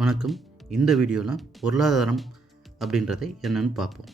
வணக்கம். இந்த வீடியோவில் பொருளாதாரம் அப்படின்றதை என்னென்னு பார்ப்போம்.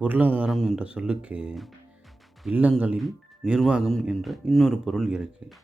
பொருளாதாரம் என்ற சொல்லுக்கு இல்லங்களில் நிர்வாகம் என்ற இன்னொரு பொருள் இருக்குது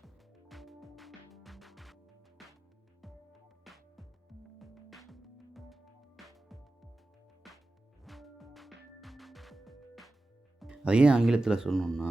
அதை ஏன் ஆங்கிலத்தில் சொல்லணுன்னா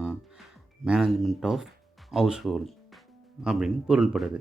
மேனேஜ்மெண்ட் ஆஃப் ஹவுஸ் ஹோல்ட் அப்படின்னு பொருள்படுது.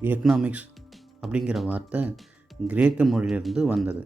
எக்கனாமிக்ஸ் அப்படிங்கிற வார்த்தை கிரேக்க மொழியிலிருந்து வந்தது.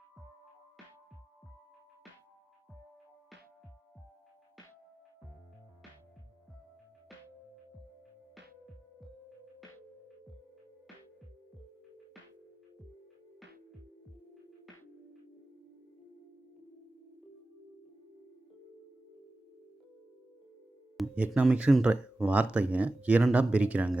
எக்கனாமிக்ஸுன்ற வார்த்தையை இரண்டாக பிரிக்கிறாங்க.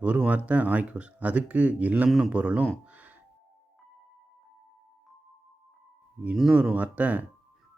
ஒரு வார்த்தை ஆய்கோஸ் அதுக்கு இல்லம்னு பொருளும் இன்னொரு வார்த்தை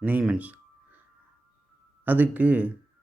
நெய்மென்ஸ் அதுக்கு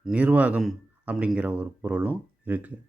நிர்வாகம் அப்படிங்கிற ஒரு பொருளும் இருக்குது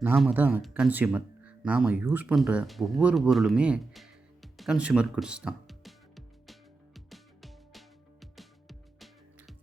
நாம் தான் கன்சியூமர் நாம் யூஸ் பண்ணுற ஒவ்வொரு பொருளுமே கன்சியூமர் குட்ஸ் தான்.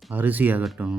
அரிசி ஆகட்டும்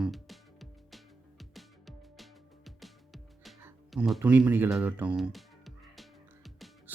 நம்ம துணிமணிகள் ஆகட்டும்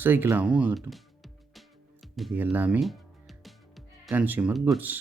சைக்கிளாகவும் ஆகட்டும் இது எல்லாமே கன்சியூமர் குட்ஸ்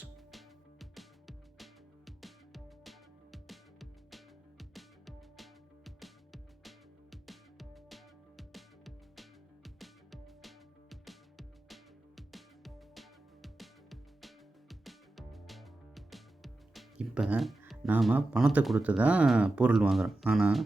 பணத்தை கொடுத்து தான் பொருள் வாங்குகிறோம் ஆனால்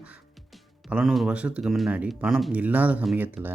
பல நூறு வருஷத்துக்கு முன்னாடி பணம் இல்லாத சமயத்தில்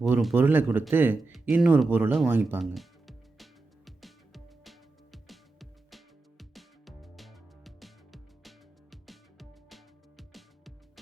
ஒரு பொருளை கொடுத்து இன்னொரு பொருளை வாங்கிப்பாங்க.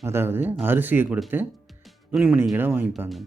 அதாவது அரிசியை கொடுத்து துணிமணிகளை வாங்கிப்பாங்க.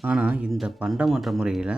ஆனால் இந்த பண்டமாற்ற முறையில்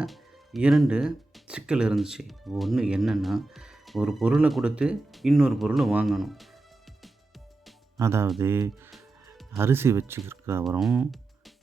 இரண்டு சிக்கல் இருந்துச்சு. ஒன்று என்னென்னா ஒரு பொருளை கொடுத்து இன்னொரு பொருளை வாங்கணும். அதாவது அரிசி வச்சுருக்கிறவரும்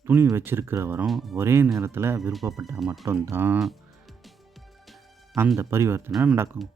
துணி வச்சிருக்கிறவரும் ஒரே நேரத்தில் விருப்பப்பட்டால் மட்டும்தான் அந்த பரிவர்த்தனை நடக்கும்.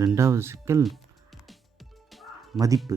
ரெண்டாவது சிக்கல் மதிப்பு.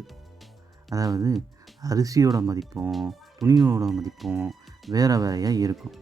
அதாவது அரிசியோட மதிப்பும் துணியோட மதிப்பும் வேறு வேறையாக இருக்கும்.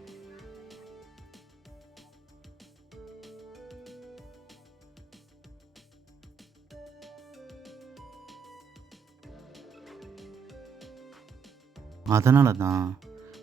அதனால தான்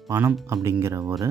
பணம் அப்படிங்கிற ஒரு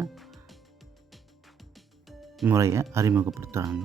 முறையை அறிமுகப்படுத்துகிறாங்க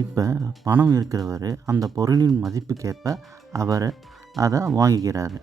இப்போ பணம் இருக்கிறவர் அந்த பொருளின் மதிப்புக்கேற்ப அவர் அதை வாங்குகிறார்.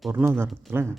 பொருளாதாரத்தில்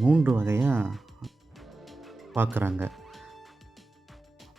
மூன்று வகையாக பார்க்குறாங்க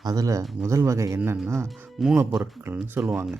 அதில் முதல் வகை என்னென்னா மூலப்பொருட்கள்னு சொல்லுவாங்க.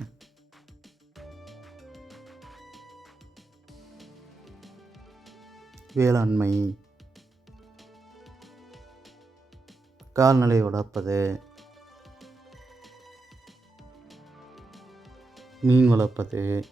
வேளாண்மை கால்நடை வளர்ப்பது. மீன் வளர்ப்பது.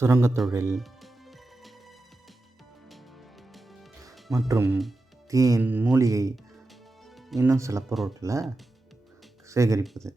சுரங்கத் தொழில். மற்றும் தேன் மூலிகை இன்னும் சில பொருட்களை சேகரிப்பது.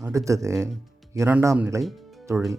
அடுத்தது இரண்டாம் நிலை தொழில்.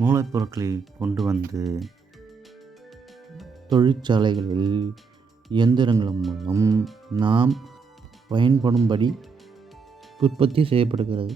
மூலப்பொருட்களை கொண்டு வந்து தொழிற்சாலைகளில் இயந்திரங்கள் மூலம் நாம் பயன்படும்படி உற்பத்தி செய்யப்படுகிறது.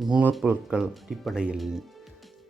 மூலப்பொருட்கள் அடிப்படையில்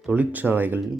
தொழிற்சாலைகள்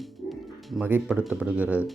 வகைப்படுத்தப்படுகிறது.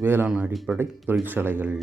வேளாண் அடிப்படை தொழிற்சாலைகள்.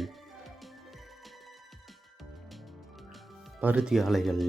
பருத்தி ஆலைகள்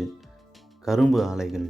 கரும்பு ஆலைகள்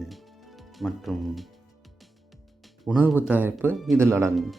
மற்றும் உணவு தயாரிப்பு இதில் அடங்கும்.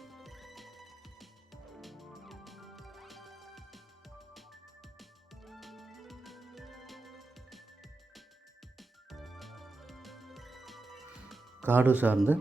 காடு சார்ந்த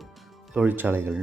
தொழிற்சாலைகள்.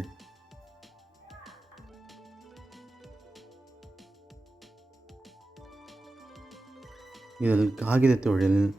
இதில் காகித தொழில்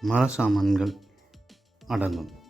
மர சாமான்கள் அடங்கும்.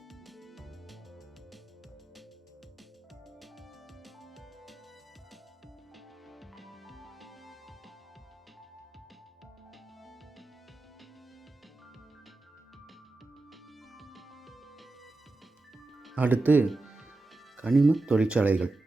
அடுத்து கனிம தொழிற்சாலைகள்.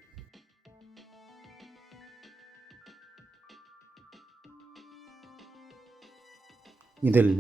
இதில்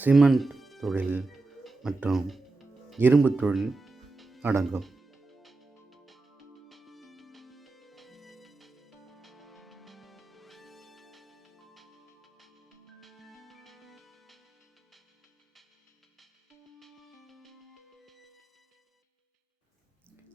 சிமெண்ட் தொழில் மற்றும் இரும்பு தொழில் அடங்கும்.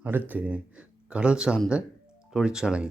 அடுத்து கடல் சார்ந்த தொழிற்சாலை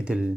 இதில்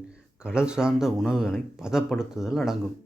கடல் சார்ந்த உணவுகளை பதப்படுத்துதல் அடங்கும்.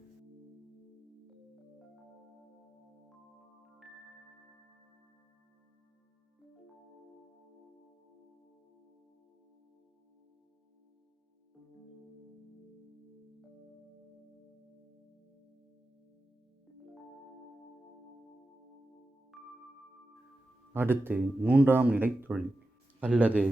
அடுத்து மூன்றாம் நிலை தொழில் அல்லது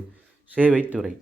சேவைத்துறை.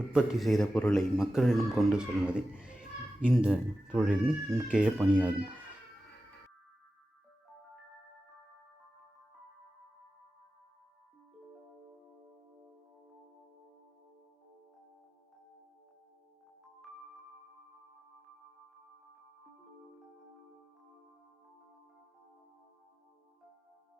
உற்பத்தி செய்த பொருளை மக்களிடம் கொண்டு செல்வதே இந்த தொழிலின் முக்கிய பணியாகும்.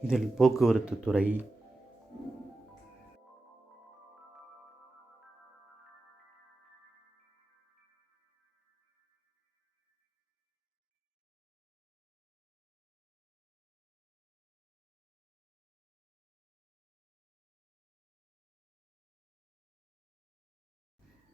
இதில் போக்குவரத்து துறை.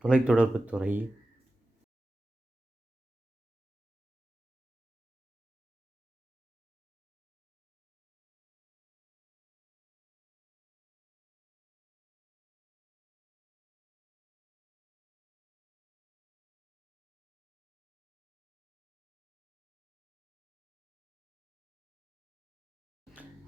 தொலைத்தொடர்புத்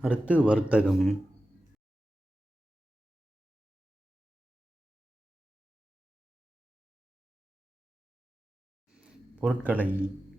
அடுத்து வர்த்தகம். பொருட்களை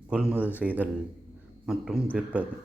கொள்முதல் செய்தல் மற்றும் விற்பது.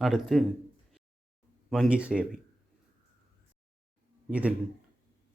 அடுத்து வங்கி சேவை. இதில்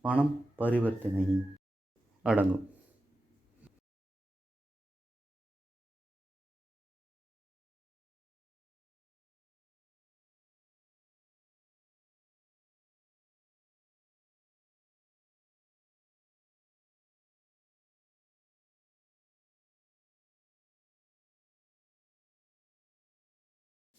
பணம் பரிவர்த்தனை அடங்கும்.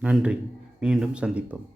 நன்றி. மீண்டும் சந்திப்போம்.